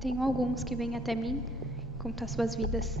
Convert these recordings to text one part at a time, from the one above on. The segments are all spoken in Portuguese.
Tenho alguns que vêm até mim contar suas vidas,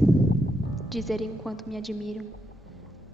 dizerem quanto me admiram.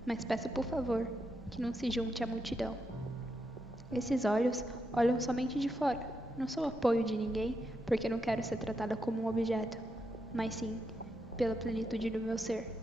Mas peço por favor que não se junte à multidão. Esses olhos olham somente de fora. Não sou apoio de ninguém porque não quero ser tratada como um objeto, mas sim pela plenitude do meu ser.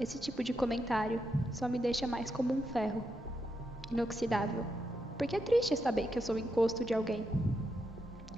Esse tipo de comentário só me deixa mais como um ferro, inoxidável, porque é triste saber que eu sou o encosto de alguém.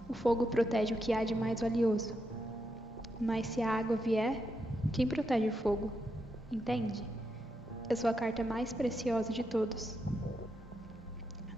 O fogo protege o que há de mais valioso. Mas se a água vier, quem protege o fogo? Entende? Eu sou a carta mais preciosa de todos.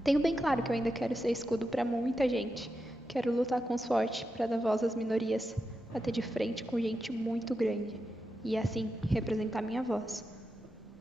Tenho bem claro que eu ainda quero ser escudo para muita gente. Quero lutar com os fortes para dar voz às minorias, bater de frente com gente muito grande e assim representar minha voz.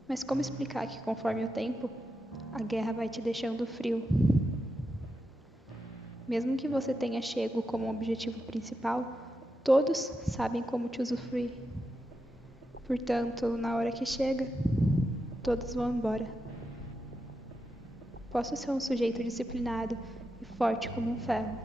Mas como explicar que conforme o tempo, a guerra vai te deixando frio? Mesmo que você tenha chego como objetivo principal, todos sabem como te usufruir. Portanto, na hora que chega, todos vão embora. Posso ser um sujeito disciplinado e forte como um ferro,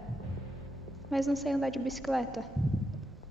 mas não sei andar de bicicleta,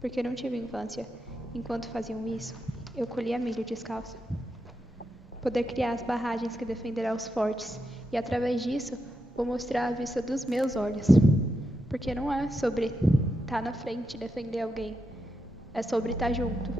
porque não tive infância Enquanto faziam isso, eu colhia milho descalço. Poder criar as barragens que defenderão os fortes, e através disso vou mostrar a vista dos meus olhos. Porque não é sobre estar tá na frente e defender alguém, é sobre estar tá junto.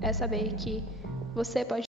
É saber que você pode